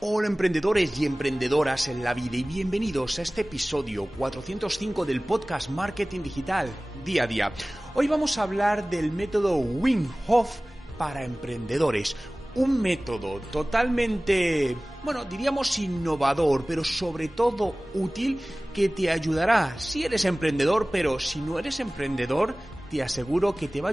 Hola emprendedores y emprendedoras en la vida y bienvenidos a este episodio 405 del podcast Marketing Digital Día a Día. Hoy vamos a hablar del método Wim Hof para emprendedores. Un método totalmente, bueno, diríamos innovador, pero sobre todo útil que te ayudará si eres emprendedor, pero si no eres emprendedor, te aseguro que te va a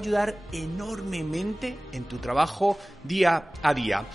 ayudar enormemente en tu trabajo día a día.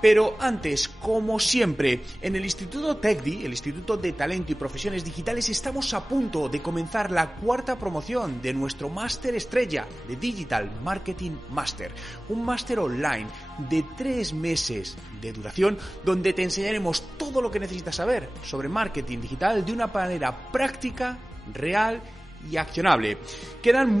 Pero antes, como siempre, en el Instituto TECDI, el Instituto de Talento y Profesiones Digitales, estamos a punto de comenzar la cuarta promoción de nuestro máster estrella de Digital Marketing Master. Un máster online de tres meses de duración donde te enseñaremos todo lo que necesitas saber sobre marketing digital de una manera práctica, real y accionable. Quedan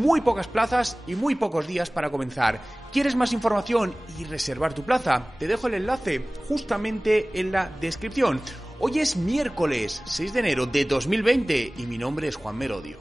muy pocas plazas y muy pocos días para comenzar. ¿Quieres más información y reservar tu plaza? Te dejo el enlace justamente en la descripción. Hoy es miércoles 6 de enero de 2020 y mi nombre es Juan Merodio.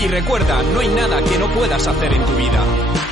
Y recuerda, no hay nada que no puedas hacer en tu vida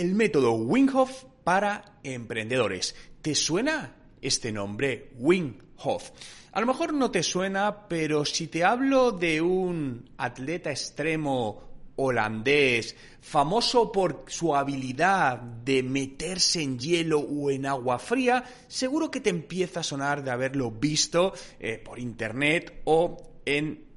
el método Wim Hof para emprendedores. ¿Te suena este nombre, Wim Hof? A lo mejor no te suena, pero si te hablo de un atleta extremo holandés, famoso por su habilidad de meterse en hielo o en agua fría, seguro que te empieza a sonar de haberlo visto eh, por internet o en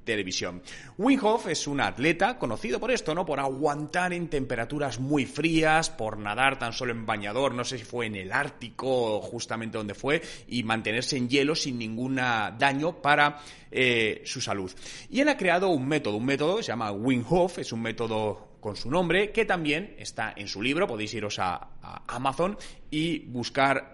televisión. Wim Hof es un atleta conocido por esto, ¿no? Por aguantar en temperaturas muy frías, por nadar tan solo en bañador, no sé si fue en el Ártico justamente donde fue, y mantenerse en hielo sin ningún daño para eh, su salud. Y él ha creado un método, un método que se llama Wim Hof, es un método con su nombre, que también está en su libro, podéis iros a, Amazon y buscar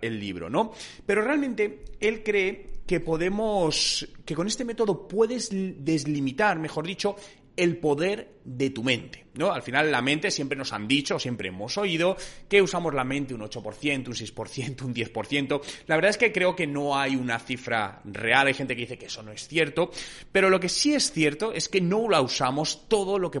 el libro, ¿no? Pero realmente él cree que podemos, que con este método puedes deslimitar, mejor dicho, el poder de tu mente, ¿no? Al final la mente siempre nos han dicho, siempre hemos oído que usamos la mente un 8%, un 6%, un 10%. La verdad es que creo que no hay una cifra real, hay gente que dice que eso no es cierto, pero lo que sí es cierto es que no la usamos todo lo que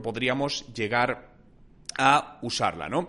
podríamos llegar a usarla, ¿no?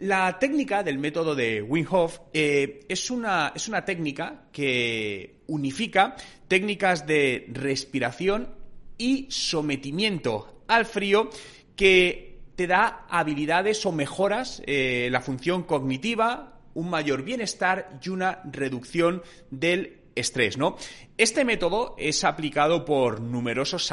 La técnica del método de Wim eh, es, una, es una técnica que unifica técnicas de respiración y sometimiento al frío que te da habilidades o mejoras eh, la función cognitiva, un mayor bienestar y una reducción del estrés, ¿no? Este método es aplicado por numerosos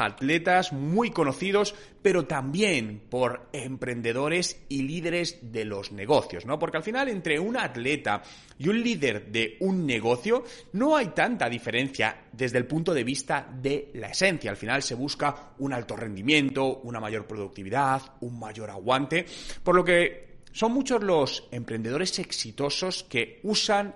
atletas muy conocidos, pero también por emprendedores y líderes de los negocios, ¿no? Porque al final entre un atleta y un líder de un negocio no hay tanta diferencia desde el punto de vista de la esencia. Al final se busca un alto rendimiento, una mayor productividad, un mayor aguante, por lo que son muchos los emprendedores exitosos que usan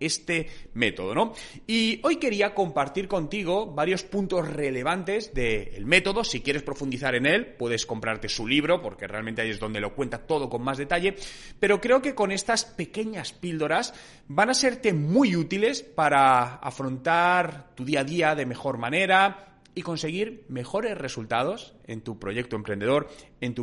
este método, ¿no? Y hoy quería compartir contigo varios puntos relevantes del método. Si quieres profundizar en él, puedes comprarte su libro, porque realmente ahí es donde lo cuenta todo con más detalle. Pero creo que con estas pequeñas píldoras van a serte muy útiles para afrontar tu día a día de mejor manera, y conseguir mejores resultados en tu proyecto emprendedor, en tu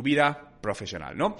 vida profesional, ¿no?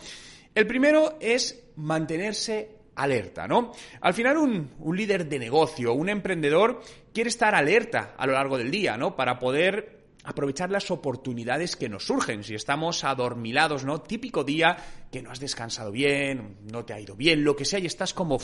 El primero es mantenerse alerta, ¿no? Al final un, líder de negocio, un emprendedor, quiere estar alerta a lo largo del día, ¿no? Para poder aprovechar las oportunidades que nos surgen. Si estamos adormilados, ¿no? Típico día que no has descansado bien, no te ha ido bien, lo que sea, y estás como,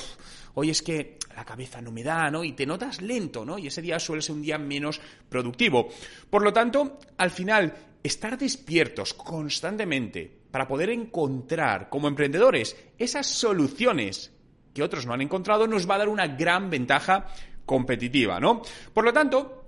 hoy es que la cabeza no me da, ¿no? Y te notas lento, ¿no? Y ese día suele ser un día menos productivo. Por lo tanto, al final, estar despiertos constantemente para poder encontrar como emprendedores esas soluciones que otros no han encontrado nos va a dar una gran ventaja competitiva, ¿no? Por lo tanto,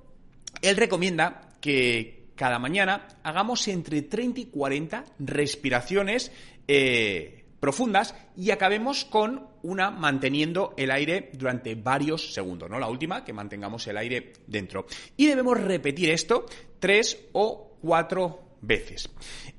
él recomienda que cada mañana hagamos entre 30 y 40 respiraciones eh, profundas y acabemos con una manteniendo el aire durante varios segundos, ¿no? La última, que mantengamos el aire dentro. Y debemos repetir esto tres o cuatro veces.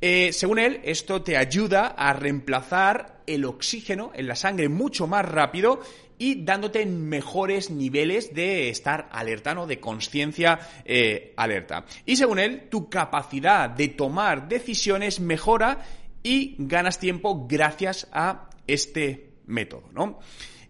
Eh, según él, esto te ayuda a reemplazar el oxígeno en la sangre mucho más rápido y dándote mejores niveles de estar alerta, ¿no? De conciencia eh, alerta. Y según él, tu capacidad de tomar decisiones mejora y ganas tiempo gracias a este método, ¿no?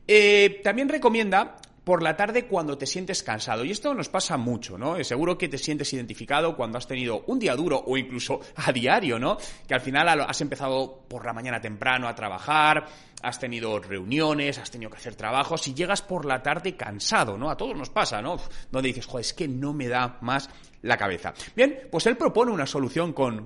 Eh, también recomienda por la tarde cuando te sientes cansado. Y esto nos pasa mucho, ¿no? Seguro que te sientes identificado cuando has tenido un día duro o incluso a diario, ¿no? Que al final has empezado por la mañana temprano a trabajar, has tenido reuniones, has tenido que hacer trabajos y llegas por la tarde cansado, ¿no? A todos nos pasa, ¿no? Donde dices, joder, es que no me da más la cabeza. Bien, pues él propone una solución con,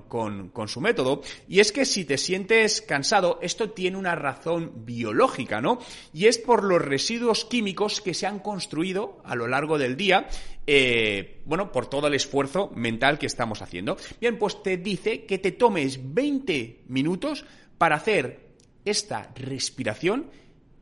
con, su método y es que si te sientes cansado, esto tiene una razón biológica, ¿no? Y es por los residuos químicos que se han construido a lo largo del día, eh, bueno, por todo el esfuerzo mental que estamos haciendo. Bien, pues te dice que te tomes 20 minutos para hacer esta respiración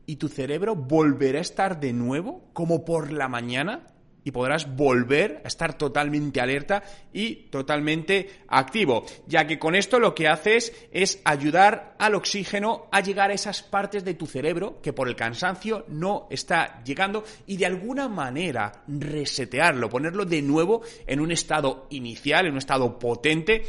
y tu cerebro volverá a estar de nuevo como por la mañana y podrás volver a estar totalmente alerta y totalmente activo, ya que con esto lo que haces es ayudar al oxígeno a llegar a esas partes de tu cerebro que por el cansancio no está llegando y de alguna manera resetearlo, ponerlo de nuevo en un estado inicial, en un estado potente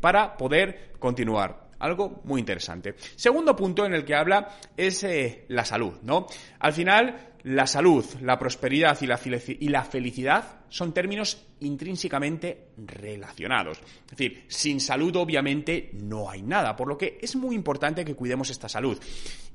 para poder continuar. Algo muy interesante. Segundo punto en el que habla es eh, la salud, ¿no? Al final, la salud, la prosperidad y la, y la felicidad son términos intrínsecamente relacionados. Es decir, sin salud obviamente no hay nada, por lo que es muy importante que cuidemos esta salud.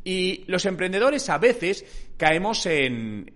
Y los emprendedores a veces caemos en,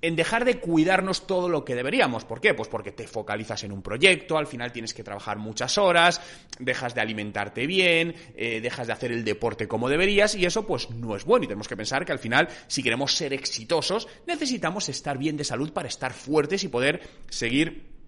en dejar de cuidarnos todo lo que deberíamos. ¿Por qué? Pues porque te focalizas en un proyecto, al final tienes que trabajar muchas horas, dejas de alimentarte bien, eh, dejas de hacer el deporte como deberías y eso pues no es bueno y tenemos que pensar que al final si queremos ser exitosos necesitamos estar bien de salud para estar fuertes y poder seguir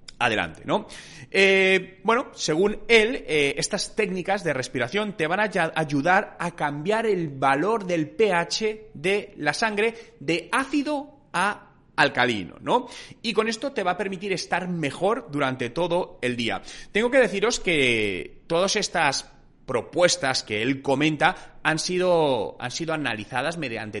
adelante, ¿no? Eh, bueno, según él, eh, estas técnicas de respiración te van a ayudar a cambiar el valor del pH de la sangre de ácido a alcalino, ¿no? Y con esto te va a permitir estar mejor durante todo el día. Tengo que deciros que todas estas propuestas que él comenta han sido, han sido analizadas mediante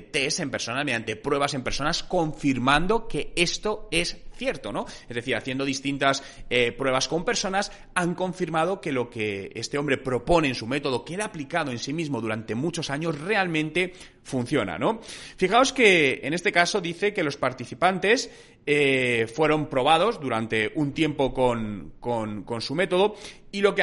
test en personas, mediante pruebas en personas, confirmando que esto es cierto, ¿no? Es decir, haciendo distintas eh, pruebas con personas, han confirmado que lo que este hombre propone en su método, que él ha aplicado en sí mismo durante muchos años, realmente funciona, ¿no? Fijaos que en este caso dice que los participantes eh, fueron probados durante un tiempo con, con, con su método y lo que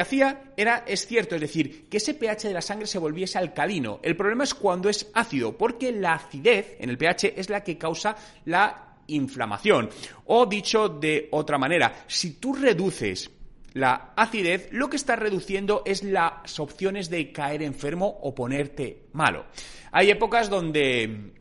hacía era, es cierto, es decir, que ese pH de la sangre se volviese alcalino. El problema es cuando es ácido, porque la acidez en el pH es la que causa la inflamación. O dicho de otra manera, si tú reduces la acidez, lo que estás reduciendo es las opciones de caer enfermo o ponerte malo. Hay épocas donde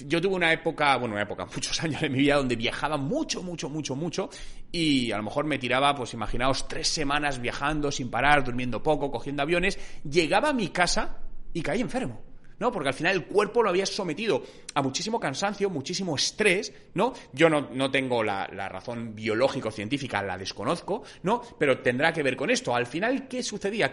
yo tuve una época, bueno, una época, muchos años de mi vida donde viajaba mucho, mucho, mucho, mucho y a lo mejor me tiraba, pues imaginaos, tres semanas viajando sin parar, durmiendo poco, cogiendo aviones, llegaba a mi casa y caí enfermo. ¿No? Porque al final el cuerpo lo había sometido a muchísimo cansancio, muchísimo estrés, ¿no? Yo no, no tengo la, la, razón biológico-científica, la desconozco, ¿no? Pero tendrá que ver con esto. Al final, ¿qué sucedía?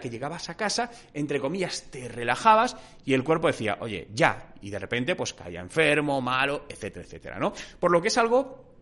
Que llegabas a casa, entre comillas, te relajabas y el cuerpo decía, oye, ya. Y de repente, pues caía enfermo, malo, etcétera, etcétera, ¿no? Por lo que es algo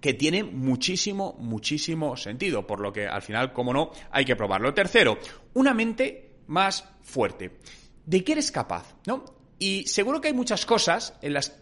que tiene muchísimo, muchísimo sentido, por lo que al final, como no, hay que probarlo. Tercero, una mente más fuerte de qué eres capaz, ¿no? Y seguro que hay muchas cosas en las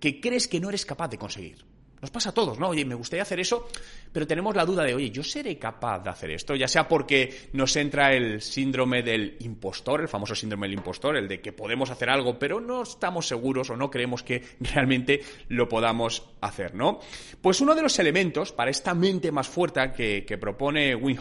que crees que no eres capaz de conseguir. Nos pasa a todos, ¿no? Oye, me gustaría hacer eso, pero tenemos la duda de, oye, ¿yo seré capaz de hacer esto? Ya sea porque nos entra el síndrome del impostor, el famoso síndrome del impostor, el de que podemos hacer algo, pero no estamos seguros o no creemos que realmente lo podamos hacer, ¿no? Pues uno de los elementos para esta mente más fuerte que, propone Wim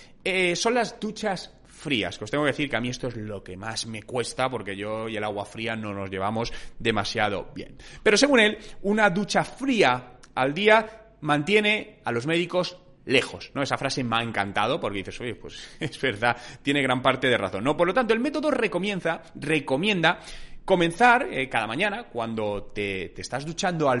eh, son las duchas frías, que os tengo que decir que a mí esto es lo que más me cuesta porque yo y el agua fría no nos llevamos demasiado bien. Pero según él, una ducha fría al día mantiene a los médicos lejos, ¿no? Esa frase me ha encantado porque dices, oye, pues es verdad, tiene gran parte de razón, ¿no? Por lo tanto, el método recomienza, recomienda Comenzar eh, cada mañana, cuando te, te, estás duchando al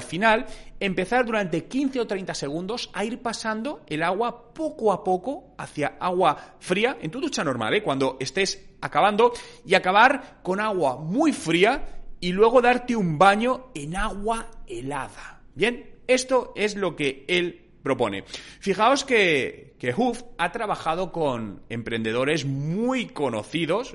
final, empezar durante 15 o 30 segundos a ir pasando el agua poco a poco hacia agua fría en tu ducha normal, ¿eh? cuando estés acabando, y acabar con agua muy fría y luego darte un baño en agua helada. Bien, esto es lo que él propone. Fijaos que, que Huff ha trabajado con emprendedores muy conocidos,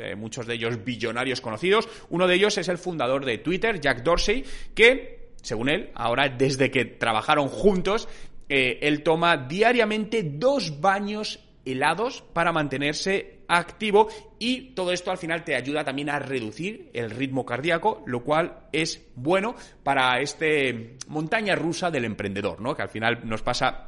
eh, muchos de ellos billonarios conocidos. Uno de ellos es el fundador de Twitter, Jack Dorsey, que, según él, ahora desde que trabajaron juntos, eh, él toma diariamente dos baños helados para mantenerse activo y todo esto al final te ayuda también a reducir el ritmo cardíaco, lo cual es bueno para este montaña rusa del emprendedor, ¿no? Que al final nos pasa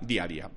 día a día.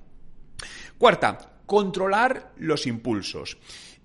Cuarta, controlar los impulsos.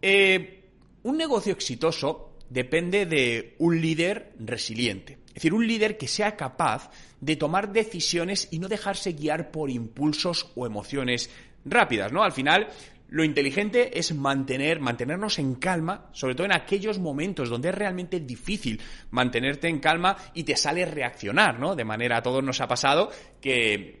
Eh, un negocio exitoso depende de un líder resiliente. Es decir, un líder que sea capaz de tomar decisiones y no dejarse guiar por impulsos o emociones rápidas, ¿no? Al final, lo inteligente es mantener, mantenernos en calma, sobre todo en aquellos momentos donde es realmente difícil mantenerte en calma y te sale reaccionar, ¿no? De manera, a todos nos ha pasado que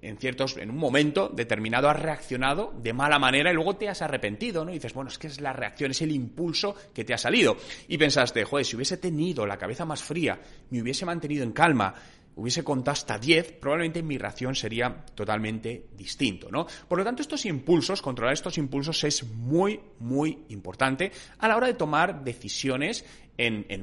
en ciertos, en un momento determinado has reaccionado de mala manera y luego te has arrepentido, ¿no? Y dices, bueno, es que es la reacción, es el impulso que te ha salido. Y pensaste, joder, si hubiese tenido la cabeza más fría, me hubiese mantenido en calma, hubiese contado hasta 10, probablemente mi reacción sería totalmente distinto, ¿no? Por lo tanto, estos impulsos, controlar estos impulsos es muy, muy importante a la hora de tomar decisiones en, en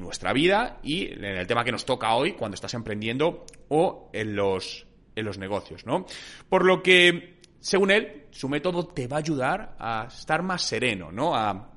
nuestra vida y en el tema que nos toca hoy cuando estás emprendiendo o en los, en los negocios, ¿no? Por lo que, según él, su método te va a ayudar a estar más sereno, ¿no? A,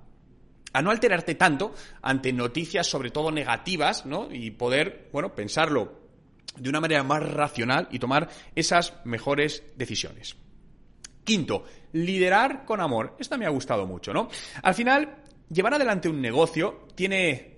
a no alterarte tanto ante noticias, sobre todo negativas, ¿no? Y poder, bueno, pensarlo de una manera más racional y tomar esas mejores decisiones. Quinto, liderar con amor. Esta me ha gustado mucho, ¿no? Al final, llevar adelante un negocio tiene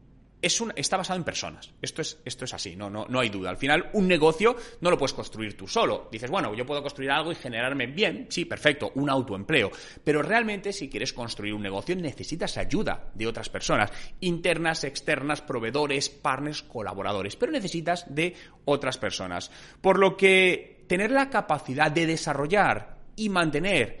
es un, está basado en personas. Esto es, esto es así, no, no, no hay duda. Al final, un negocio no lo puedes construir tú solo. Dices, bueno, yo puedo construir algo y generarme bien, sí, perfecto, un autoempleo. Pero realmente, si quieres construir un negocio, necesitas ayuda de otras personas, internas, externas, proveedores, partners, colaboradores. Pero necesitas de otras personas. Por lo que tener la capacidad de desarrollar y mantener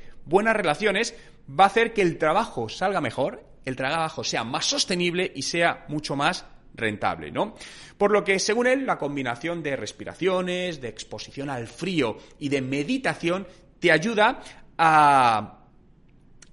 buenas relaciones va a hacer que el trabajo salga mejor el trabajo sea más sostenible y sea mucho más rentable, ¿no? Por lo que, según él, la combinación de respiraciones, de exposición al frío y de meditación te ayuda a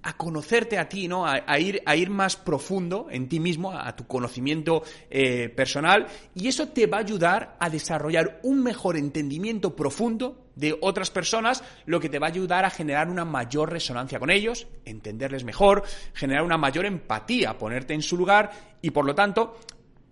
a conocerte a ti, ¿no? A, ir, a ir más profundo en ti mismo, a, tu conocimiento eh, personal, y eso te va a ayudar a desarrollar un mejor entendimiento profundo de otras personas, lo que te va a ayudar a generar una mayor resonancia con ellos, entenderles mejor, generar una mayor empatía, ponerte en su lugar y por lo tanto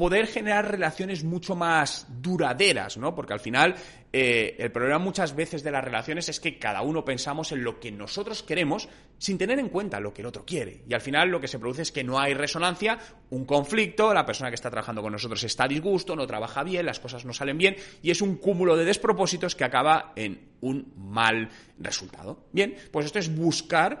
poder generar relaciones mucho más duraderas, ¿no? Porque al final eh, el problema muchas veces de las relaciones es que cada uno pensamos en lo que nosotros queremos sin tener en cuenta lo que el otro quiere. Y al final lo que se produce es que no hay resonancia, un conflicto, la persona que está trabajando con nosotros está a disgusto, no trabaja bien, las cosas no salen bien y es un cúmulo de despropósitos que acaba en un mal resultado. Bien, pues esto es buscar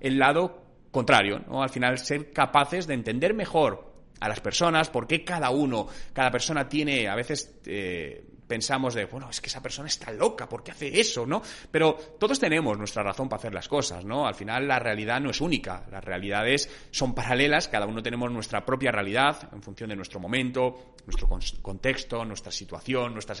el lado contrario, ¿no? Al final ser capaces de entender mejor a las personas, por qué cada uno, cada persona tiene, a veces eh, pensamos de, bueno, es que esa persona está loca, ¿por qué hace eso, no? Pero todos tenemos nuestra razón para hacer las cosas, ¿no? Al final la realidad no es única, las realidades son paralelas, cada uno tenemos nuestra propia realidad en función de nuestro momento, nuestro contexto, nuestra situación, nuestras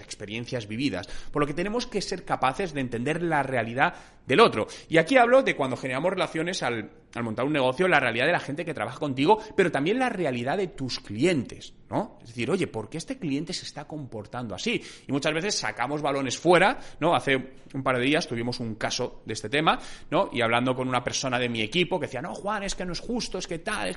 experiencias vividas, por lo que tenemos que ser capaces de entender la realidad del otro. Y aquí hablo de cuando generamos relaciones al, al montar un negocio, la realidad de la gente que trabaja contigo, pero también la realidad de tus clientes, ¿no? Es decir, oye, ¿por qué este cliente se está comportando así? Y muchas veces sacamos balones fuera, ¿no? Hace un par de días tuvimos un caso de este tema, ¿no? Y hablando con una persona de mi equipo que decía, no, Juan, es que no es justo, es que tal, es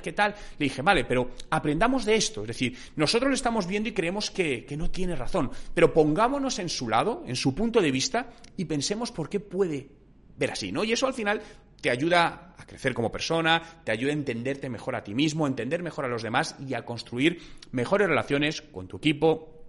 que tal. Le dije, vale, pero aprendamos de esto. Es decir, nosotros lo estamos viendo y creemos que, que no tiene razón, pero pongámonos en su lado, en su punto de vista, y pensemos por qué puede ver así, ¿no? Y eso al final te ayuda a crecer como persona, te ayuda a entenderte mejor a ti mismo, a entender mejor a los demás y a construir mejores relaciones con tu equipo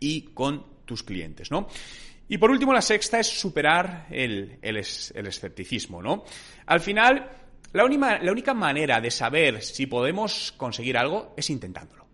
y con tus clientes, ¿no? Y por último, la sexta es superar el, escepticismo, ¿no? Al final, la única manera de saber si podemos conseguir algo es intentándolo.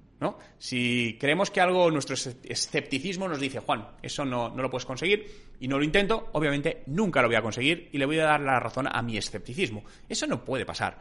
Si creemos que algo, nuestro escepticismo nos dice, Juan, eso no, no lo puedes conseguir y no lo intento, obviamente nunca lo voy a conseguir y le voy a dar la razón a mi escepticismo. Eso no puede pasar.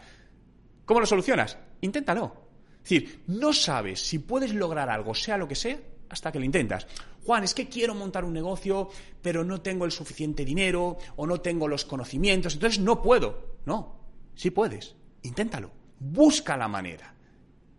¿Cómo lo solucionas? Inténtalo. Es decir, no sabes si puedes lograr algo, sea lo que sea, hasta que lo intentas. Juan, es que quiero montar un negocio, pero no tengo el suficiente dinero o no tengo los conocimientos, entonces no puedo. No, sí puedes. Inténtalo. Busca la manera.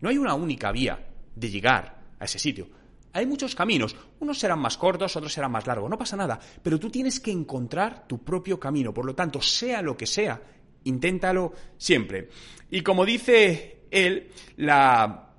No hay una única vía de llegar a ese sitio. Hay muchos caminos. Unos serán más cortos, otros serán más largos. No pasa nada. Pero tú tienes que encontrar tu propio camino. Por lo tanto, sea lo que sea, inténtalo siempre. Y como dice él, la,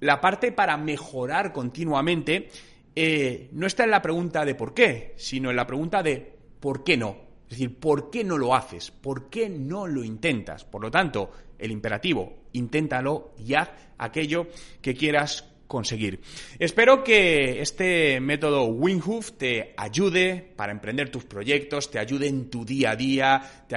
la parte para mejorar continuamente eh, no está en la pregunta de por qué, sino en la pregunta de por qué no. Es decir, ¿por qué no lo haces? ¿Por qué no lo intentas? Por lo tanto, el imperativo, inténtalo y haz aquello que quieras conseguir. Espero que este método Winghoof te ayude para emprender tus proyectos, te ayude en tu día a día, te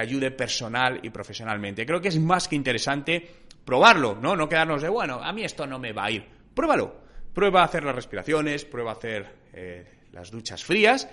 ayude personal y profesionalmente. Creo que es más que interesante probarlo, ¿no? No quedarnos de, bueno, a mí esto no me va a ir. Pruébalo. Prueba a hacer las respiraciones, prueba a hacer eh, las duchas frías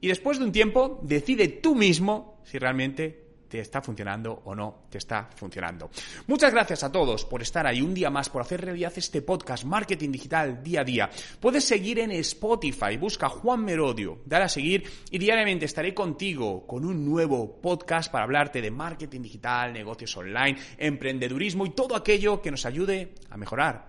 y después de un tiempo decide tú mismo si realmente está funcionando o no te está funcionando. Muchas gracias a todos por estar ahí un día más, por hacer realidad este podcast Marketing Digital día a día. Puedes seguir en Spotify, busca Juan Merodio, dale a seguir y diariamente estaré contigo con un nuevo podcast para hablarte de marketing digital, negocios online, emprendedurismo y todo aquello que nos ayude a mejorar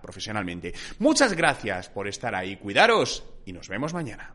profesionalmente. Muchas gracias por estar ahí, cuidaros y nos vemos mañana.